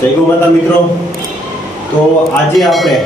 જય ગોમાતા મિત્રો. તો આજે આપણે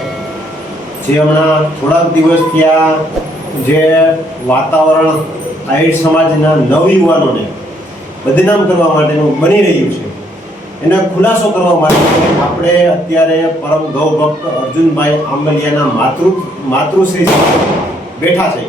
જે હમણાં થોડાક દિવસ ત્યાં જે વાતાવરણ આહિર સમાજના નવયુવાનોને બદનામ કરવા માટેનું બની રહ્યું છે. એનો ખુલાસો કરવા માટે આપણે અત્યારે પરમ ગૌ ભક્ત અર્જુનભાઈ આંબલિયાના માતૃ, માતૃશ્રી બેઠા છે.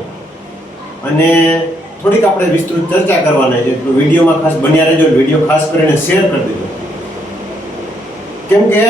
અને થોડીક આપણે વિસ્તૃત ચર્ચા કરવાના છે. વિડીયોમાં ખાસ બન્યા રહેજો, વીડિયો ખાસ કરીને શેર કરી દેજો. કેમ કે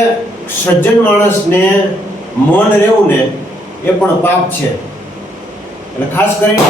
સજ્જન માણસને મૌન રહેવું ને એ પણ પાપ છે. એટલે ખાસ કરીને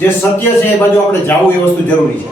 જે સત્ય છે એ બાજુ આપણે જાવું એ વસ્તુ જરૂરી છે.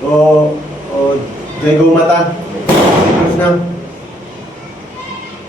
તો જય ગૌ માતા. કૃષ્ણ.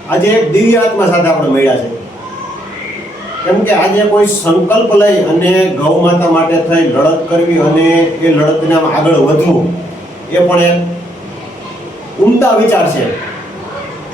આજે એક દિવ્ય આત્મા સાથે આપણે મળ્યા છે. કેમ કે આજે કોઈ સંકલ્પ લઈ અને ગૌ માતા માટે થઈ લડત કરવી અને એ લડતને આગળ વધવું, એ પણ એક ઉમદા વિચાર છે.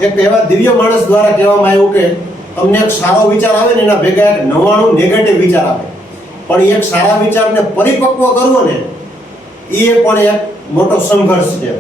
એક એવા દિવ્ય માણસ દ્વારા કહેવામાં આવ્યું કે તમને એક સારો વિચાર આવે ને એના ભેગા એક નવાણું નેગેટિવ વિચાર આવે. પણ એક સારા વિચારને પરિપક્વ કરવો ને એ પણ એક મોટો સંઘર્ષ છે.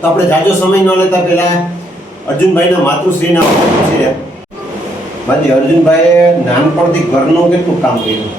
તો આપણે જાજો સમય ન લેતા પહેલાં અર્જુનભાઈના માતૃશ્રીના છે બાકી અર્જુનભાઈએ નાનપણથી ઘરનું કેટલું કામ કર્યું?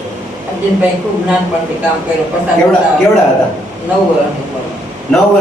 અર્જુનભાઈ ખૂબ નાનપણથી કામ કર્યું. કેવડા કેવડા હતા? નવ ઉંમર નવ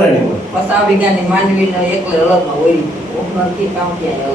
વીઘાની માંડવીને એકલે અલગમાં હોય. ઓપનરથી કામ ક્યાંય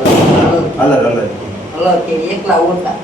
અલગ. અલગ અલગ. અલગ કે એકલા ઓછા.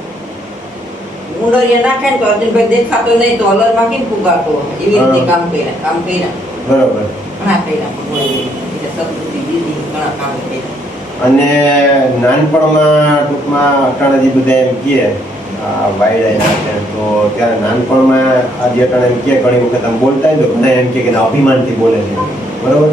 ઉંડરિયા નાખે ને તો અર્જુનભાઈ દેખાતો નહીં તો અલગમાં કેમ ફુગાતો એવી રીતે. કામ કર્યા કામ કર્યા. બરોબર. ઘણા કર્યા એટલે સદબુદ્ધિ દીધી ઘણા કામ કર્યા. અને નાનપણમાં ટૂંકમાં અટાણાજી બધા એમ કહે વાયડા તો ત્યારે નાનપણમાં આજે અટાણા એમ કે ઘણી વખત આમ બોલતા હોય તો બધા એમ કે અભિમાનથી બોલે છે. બરોબર?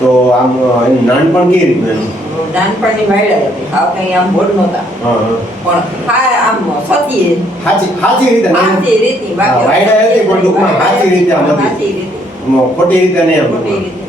તો આમ એનું નાનપણ કેવી રીતનું એનું? નાનપણની વાયડા હતી. હાવ કઈ આમ બોલ નહોતા. હા હા. પણ હા આમ સતી હાચી હાચી રીતે નાન- સાચી બાકી વાયડા હતી પણ ટૂંકમાં સાચી રીતે આમ હતી. સાચી રીતે. ખોટી રીતે નહીં આમ ખોટી રીતે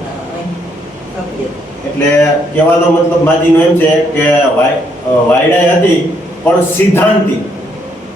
એટલે કહેવાનો મતલબ માજીનો એમ છે કે વાય- વાયડાઈ હતી પણ સિદ્ધાંતી.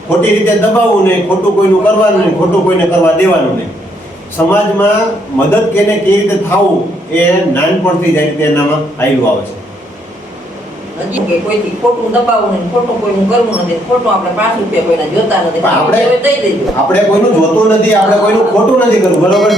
ખોટી રીતે દબાવવું નહીં ખોટું કોઈનું કરવાનું નહીં ખોટું કોઈને કરવા દેવાનું નહીં. સમાજમાં મદદ કેને કેવી રીતે થવું એ નાનપણથી જ રીતે એનામાં આવેલું આવે છે. કે કોઈથી ખોટું દબાવવું નહીં ખોટું કોઈનું કરવું નથી ખોટું આપણે પાંચ રૂપિયા કોઈના જોતા નથી પણ આપણે- દઈ દેજો. આપણે કોઈનું જોતું નથી આપણે કોઈનું ખોટું નથી કરવું બરોબર?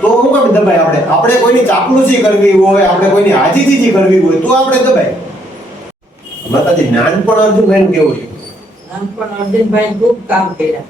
તો હું કામ દબાય આપણે? આપણે કોઈની ચાપલુસી કરવી હોય આપણે કોઈની હાજીજીજી કરવી હોય તો આપણે દબાય. માતાજી નાનપણ અર્જુન એમ કેવું છે? નાનપણ અર્જુનભાઈ ખૂબ કામ કર્યા.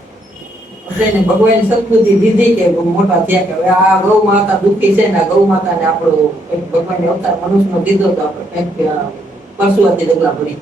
એને ભગવાન સદબુદ્ધિ દીધી કે મોટા થયા કે હવે આ ગૌ માતા દુઃખી છે ને ગૌ માતાને આપણો કંઈક ભગવાનને અવતાર મનુષ્યનો દીધો તો આપણે પરશુરાથી ડગલા ભરી.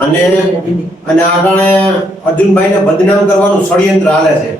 અને અને આગળ અર્જુનભાઈને બદનામ કરવાનું ષડયંત્ર હાલે છે.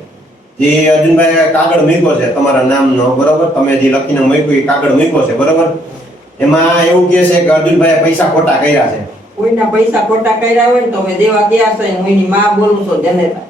જે અર્જુનભાઈ કાગળ મૂક્યો છે તમારા નામનો, બરોબર? તમે જે લખીને મૂક્યો એ કાગળ મૂક્યો છે, બરોબર? એમાં એવું કહે છે કે અર્જુનભાઈએ પૈસા ખોટા કર્યા છે. કોઈના પૈસા ખોટા કર્યા હોય ને તો અમે દેવા ગયા છે હું એની માં બોલું છું જનેતા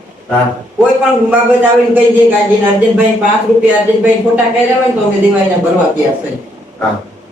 કોઈ પણ બાબત આવીને કહી દે કે આજે અર્જુનભાઈ પાંચ રૂપિયા અર્જુનભાઈ ખોટા કર્યા હોય ને તો અમે દેવા એને ભરવા ગયા છે.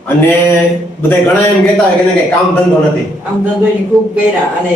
અને બધા ઘણા એમ કહેતા હોય કે કામ ધંધો નથી. કામ ધંધો એની ખૂબ કર્યા અને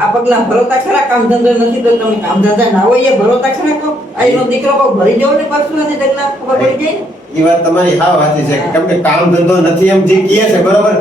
આ પગલા ભરોતા ખરા કામ ધંધો નથી તો તમે કામ ધંધા ના હોય એ ભરોતા ખરા કહો? આઈનો દીકરો કો ભરી જવો ને પાછું નથી ડગલા ખબર પડી જાય ને? એ વાત તમારી હાવ સાચી છે. કેમ કે કામ ધંધો નથી એમ જે કહે છે બરોબર?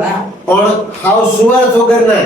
પણ હાવ સુવાર વગર ના.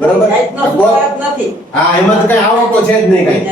બરોબર? સ્વાર્થ નથી. હા એમાં તો કઈ આવકો છે જ નહીં કોઈ.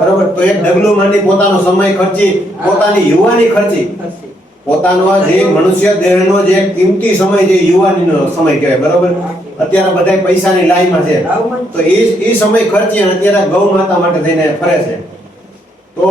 બરોબર? તો એક ડગલું માંડી પોતાનો સમય ખર્ચી પોતાની યુવાની ખર્ચી. પોતાનો આ જે મનુષ્ય દેહનો જે કિંમતી સમય જે યુવાનીનો સમય કહેવાય, બરોબર? અત્યારે બધા પૈસાની લાઈનમાં છે. તો એ એ સમય ખર્ચી અત્યારે ગૌ માતા માટે થઈને ફરે છે. તો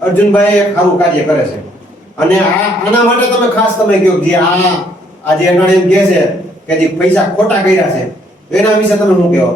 અર્જુનભાઈ સારું કાર્ય કરે છે. અને આ, આના માટે તમે ખાસ તમે કહો જે આ આજે અટાણે એમ કહે છે કે જે પૈસા ખોટા કર્યા છે એના વિશે તમે શું કહો?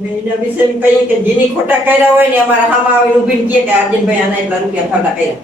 એના વિશે કહીએ કે જેની ખોટા કર્યા હોય ને અમારા હામાં આવીને કહે કે અર્જુનભાઈ આના એટલા રૂપિયા ખોટા કર્યા.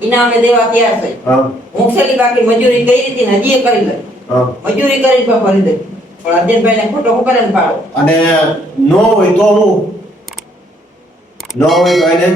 એના અમે દેવા તૈયાર થઈ હા. છેલ્લી બાકી મજૂરી કરી હતી ને હજી કરી લઈ મજૂરી કરી પણ ભરી દઈ પણ અર્જુનભાઈ ને ખોટો હું કરે ને પાડો. અને નો હોય તો હું? નો હોય તો એને?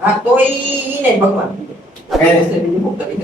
હા તો ઈ ને ભગવાન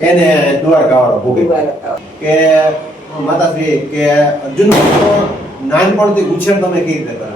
એને- દ્વારકા વાળો ભોગે કે માતાશ્રી કે અર્જુન નાનપણથી ઉછેર તમે કેવી રીતે કરો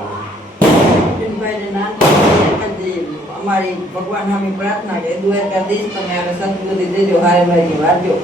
અર્જુનભાઈને નાનપણથી એક જ અમારી ભગવાન સામે પ્રાર્થના કે દ્વારકાધીશ તમે હવે સદબુદ્ધિ દેજો હારે મારી વાંચજો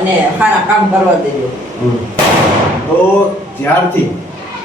અને સારા કામ કરવા દેજો. તો ત્યારથી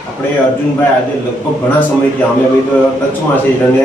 આપણે અર્જુનભાઈ આજે લગભગ ઘણા સમયથી અમે ભાઈ તો ટચમાં છે અને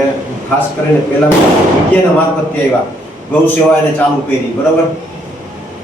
ખાસ કરીને પહેલા મીડિયાના મારફતથી આવ્યા. ગૌ સેવા એને ચાલુ કરી બરાબર?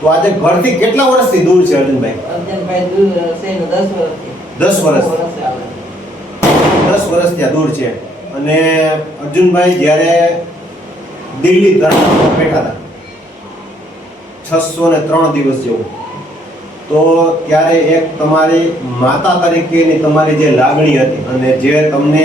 તો આજે ઘરથી કેટલા વર્ષથી દૂર છે અર્જુનભાઈ? અર્જુનભાઈ દૂર છે દસ વર્ષથી. દસ વર્ષ. વર્ષ દસ વર્ષ ત્યાં દૂર છે. અને અર્જુનભાઈ જ્યારે દિલ્હી ધરણામાં બેઠા હતા, છસો ને ત્રણ દિવસ જેવું, તો ત્યારે એક તમારી માતા તરીકેની તમારી જે લાગણી હતી અને જે તમને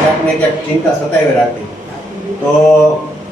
ક્યાંક ને ક્યાંક ચિંતા સતાવી રાખતી તો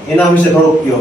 એના વિશે થોડુંક કહો.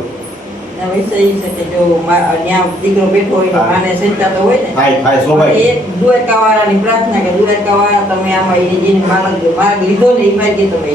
વિષય છે કે જો મા- દીકરો બેઠો હોય માને ચિંતા હોય ને. થાય થાય અને સ્વાભાવિક એક દ્વારકાવાળાની પ્રાર્થના કે દ્વારકાવાળા તમે આમાં ઈ જેને માર્ગ માર્ગ લીધો ને ઈ માર્ગે તમે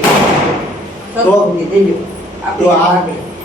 સદબુદ્ધિ દેજો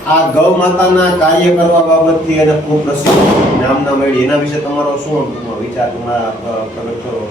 આ ગૌ માતાના કાર્ય કરવા બાબતથી એને ખૂબ પ્રસિદ્ધ નામના મળી. એના વિશે તમારો શું વિચાર તમારા પ્રગટ કરો?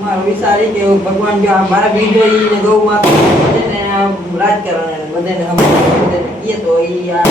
મારો વિચાર એ કે ભગવાન જો આ મારા બીજો ને ગૌ માતા બધાને આ રાજકારણ અને બધાને સમજાય, બધાને કહે તો ઈ આ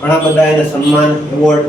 ઘણા બધા એને સન્માન એવોર્ડ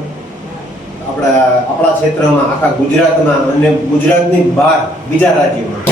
આપણા આપણા ક્ષેત્રમાં આખા ગુજરાતમાં અને ગુજરાતની બહાર બીજા રાજ્યોમાં.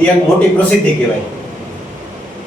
એ એક મોટી પ્રસિદ્ધિ કહેવાય.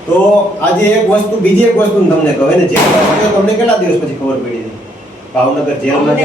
તો આજે એક વસ્તુ બીજી એક વસ્તુ તમને કહે ને જેલમાં તમને કેટલા દિવસ પછી ખબર પડી હતી ભાવનગર જેલમાં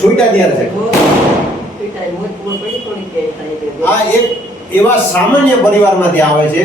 છૂટ્યા ત્યારે છે. આ એક એવા સામાન્ય પરિવારમાંથી આવે છે.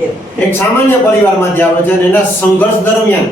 એક સામાન્ય પરિવારમાંથી આવે છે અને એના સંઘર્ષ દરમિયાન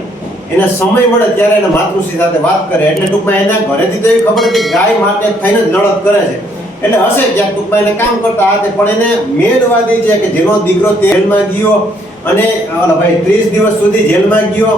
એને સમય મળે ત્યારે એને માતૃશ્રી સાથે વાત કરે. એટલે ટૂંકમાં એના ઘરેથી તો એવી ખબર હતી ગાય માટે થઈને જ લડત કરે છે. એટલે હશે ક્યાંક ટૂંકમાં એને કામ કરતા હાથે, પણ એને મેદવાદી છે કે જેનો દીકરો જેલમાં ગયો અને ઓલા ભાઈ, ત્રીસ દિવસ સુધી જેલમાં ગયો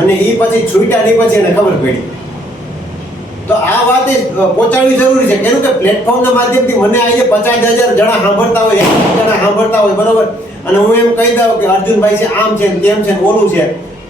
અને એ પછી છૂટ્યા પછી એને ખબર પડી. તો આ વાત એ પહોંચાડવી જરૂરી છે. કેમ કે પ્લેટફોર્મના માધ્યમથી મને આજે પચાસ હજાર જણા સાંભળતા હોય જણા સાંભળતા હોય, બરોબર? અને હું એમ કહી દઉં કે અર્જુનભાઈ છે, આમ છે, તેમ છે ઓલું છે.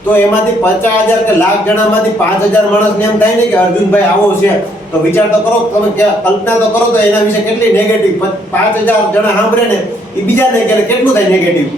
તો એમાંથી પચાસ હજાર કે લાખ જણામાંથી પાંચ હજાર માણસને એમ થાય ને કે અર્જુનભાઈ આવો છે. તો વિચાર તો કરો, તમે કલ્પના તો કરો તો એના વિશે કેટલી નેગેટિવ પાંચ હજાર જણા સાંભળે ને એ બીજાને કે કેટલું થાય નેગેટિવ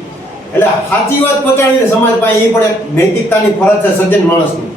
એટલે સાચી વાત પહોંચાડીને સમાજ પાસે એ પણ એક નૈતિકતાની ફરજ છે, સજ્જન માણસની.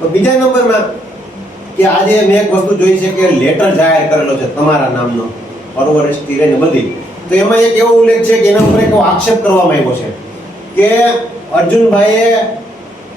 તો બીજા નંબરમાં કે આજે મેં એક વસ્તુ જોઈ છે કે લેટર જાહેર કરેલો છે તમારા નામનો પરવરિશથી ને બધી. તો એમાં એક એવો ઉલ્લેખ છે કે એના ઉપર એક આક્ષેપ કરવામાં આવ્યો છે કે અર્જુનભાઈએ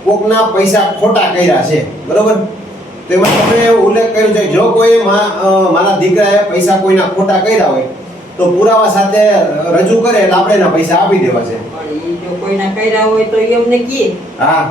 કોકના પૈસા ખોટા કર્યા છે બરોબર? તો એમાં તમે ઉલ્લેખ કર્યો છે જો કોઈ મારા દીકરાએ પૈસા કોઈના ખોટા કર્યા હોય તો પુરાવા સાથે રજૂ કરે એટલે આપણે એના પૈસા આપી દેવા છે. જો કોઈના કર્યા હોય તો એમને કહે. હા.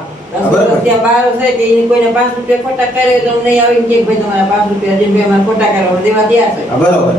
ત્યાં બાર છે કે ઈ કોઈને પાંચ રૂપિયા ખોટા કરે તો નહીં આવીને કે ભાઈ તમારા પાંચ રૂપિયા જે ખોટા કર્યા દેવા દે છે. બરાબર.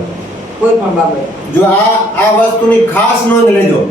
કોઈ પણ બાબત. જો આ આ વસ્તુની ખાસ નોંધ લેજો.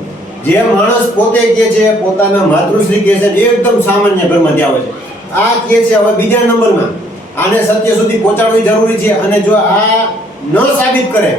જે માણસ પોતે કે છે પોતાના માતૃશ્રી કે છે એકદમ સામાન્ય ઘરમાંથી આવે છે. આ કે છે હવે બીજા નંબરમાં. આને સત્ય સુધી પહોંચાડવી જરૂરી છે અને જો આ ન સાબિત કરે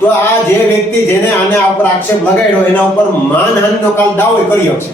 તો આ જે વ્યક્તિ જેને આને ઉપર આક્ષેપ લગાડ્યો એના ઉપર માનહાનિનો કાલ દાવો કરી શકશે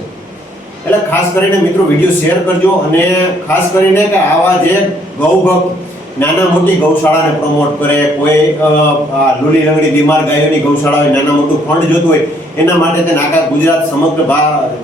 એટલે ખાસ કરીને મિત્રો વીડિયો શેર કરજો અને ખાસ કરીને કે આવા જે ગૌભક્ત નાના મોટી ગૌશાળાને પ્રમોટ કરે, કોઈ લૂલી લંગડી બીમાર ગાયોની ગૌશાળા હોય નાના મોટું ફંડ જોતું હોય, એના માટે તેને આખા ગુજરાત સમગ્ર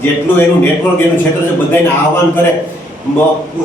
જેટલું એનું નેટવર્ક એનું ક્ષેત્ર છે બધાને આહવાન કરે.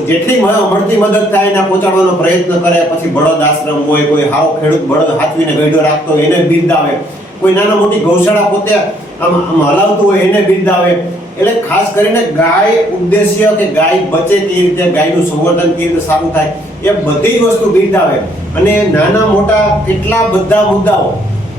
જેટલી મળતી મદદ થાય એને પહોંચાડવાનો પ્રયત્ન કરે, પછી બળદ આશ્રમ હોય, કોઈ હારો ખેડૂત બળદ હાથવીને ગઈડો રાખતો હોય, એને બિરદાવે. કોઈ નાના મોટી ગૌશાળા પોતે આમ આમ હલાવતું હોય, એને બિરદાવે. એટલે ખાસ કરીને ગાય ઉદ્દેશ્ય કે ગાય બચે કેવી રીતે ગાયનું સંવર્ધન કેવી રીતે સારું થાય, એ બધી જ વસ્તુ બિરદાવે. અને નાના મોટા કેટલા બધા મુદ્દાઓ.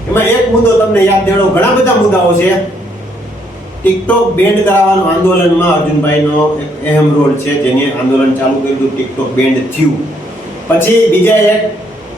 એમાં એક મુદ્દો તમને યાદ દેવડો ઘણા બધા મુદ્દાઓ છે. ટિકટોક બેન્ડ કરાવવાનું આંદોલનમાં અર્જુનભાઈનો એક અહેમ રોલ છે, જેને આંદોલન ચાલુ કર્યું હતું ટિકટોક બેન્ડ થયું. પછી બીજા એક,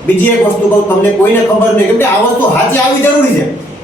બીજી એક વસ્તુ કહું, તમને કોઈને ખબર નહીં, કેમ કે આ વસ્તુ હાચી આવી જરૂરી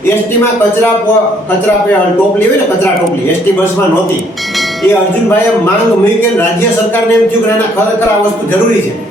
એસટીમાં કચરા કચરા પે- ટોપલી હોય ને કચરા ટોપલી. એસટી બસમાં નહોતી. એ અર્જુનભાઈએ માંગ મૂકી રાજ્ય સરકારને એમ થયું કે ના, ખરેખર આ વસ્તુ જરૂરી છે.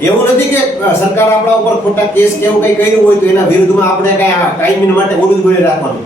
એવું નથી કે સરકાર આપણા ઉપર ખોટા કેસ કે એવું કંઈ કર્યું હોય તો એના વિરુદ્ધમાં આપણે કઈ કાયમી માટે ઓલું બોલી રાખવાનું.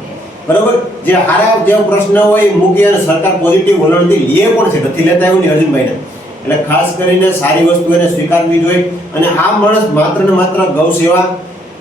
બરોબર? જે હારા જેવો પ્રશ્ન હોય મૂકી અને સરકાર પોઝિટિવ વલણથી લે પણ છે. નથી લેતા એવું નહીં અર્જુનભાઈને. એટલે ખાસ કરીને સારી વસ્તુ એને સ્વીકારવી જોઈએ. અને આ માણસ માત્ર ને માત્ર ગૌ સેવા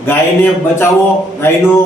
ગાયને બચાવો ગાયનું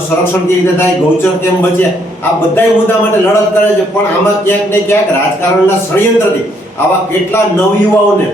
સંરક્ષણ કેવી રીતે થાય ગૌચર કેમ બચે આ બધાય મુદ્દા માટે લડત કરે છે પણ આમાં ક્યાંક ને ક્યાંક રાજકારણના ષડયંત્રથી આવા કેટલા નવયુવાઓને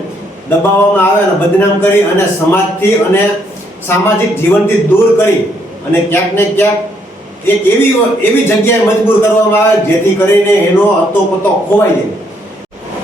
દબાવવામાં આવે અને બદનામ કરી અને સમાજથી અને સામાજિક જીવનથી દૂર કરી અને ક્યાંક ને ક્યાંક એક એવી એવી જગ્યાએ મજબૂર કરવામાં આવે જેથી કરીને એનો હતો પતો ખોવાઈ જાય.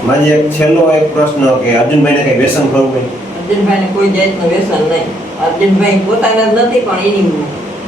મારી એક છેલ્લો એક પ્રશ્ન કે અર્જુનભાઈને કઈ વ્યસન ખરું કઈ અર્જુનભાઈને કોઈ જાતનું વ્યસન નહીં. અર્જુનભાઈ પોતાના નથી, પણ એની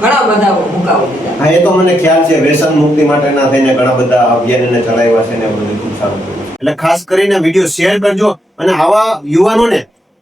ઘણા બધા મુકાવો દીધા હા, એ તો મને ખ્યાલ છે, વ્યસન મુક્તિ માટેના થઈને ઘણા બધા અભિયાનને ચલાવ્યા છે ને બધું ખૂબ સારું કર્યું એટલે ખાસ કરીને વીડિયો શેર કરજો અને આવા યુવાનોને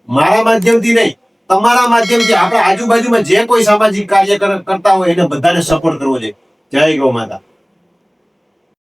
મારા માધ્યમથી નહીં, તમારા માધ્યમથી આપણા આજુબાજુમાં જે કોઈ સામાજિક કાર્ય કર- કરતા હોય એને બધાને સપોર્ટ કરવો જોઈએ જય ગૌ માતા.